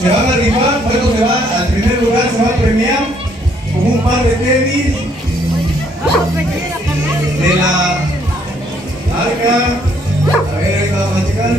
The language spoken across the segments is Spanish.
se van a rifar, bueno, se va al primer lugar, se va a premiar con un par de tenis de la marca, a ver, ahí vamos a checar.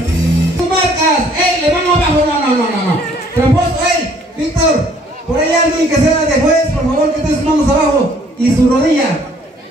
¡Tus marcas! ¡Ey! ¡Le vamos abajo! No, no, no, no, no. Tramposo, ey, Víctor, por ahí alguien que sea de juez, por favor, que esté sus manos abajo y su rodilla.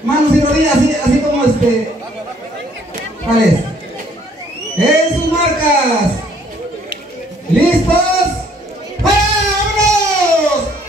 Manos y rodillas, así, así como este. ¿Cuáles? ¡En sus marcas! ¿Listos? ¡Vámonos!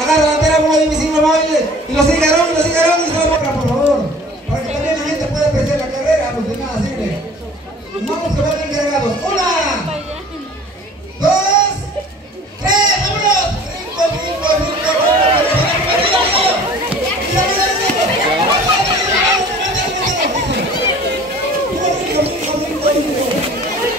Agarra la bandera como de mi signo móvil y los cigarrones, los cigarrones, se la por favor. Para que también la gente pueda apreciar la carrera, pues de nada sirve. Vamos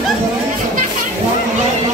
Vamos a ver.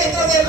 Detrás del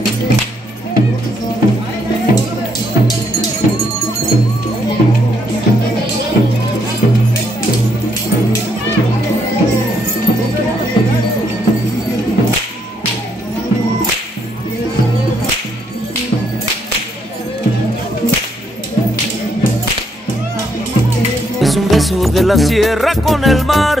La sierra con el mar,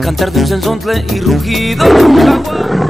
cantar de un y rugido de un jaguar.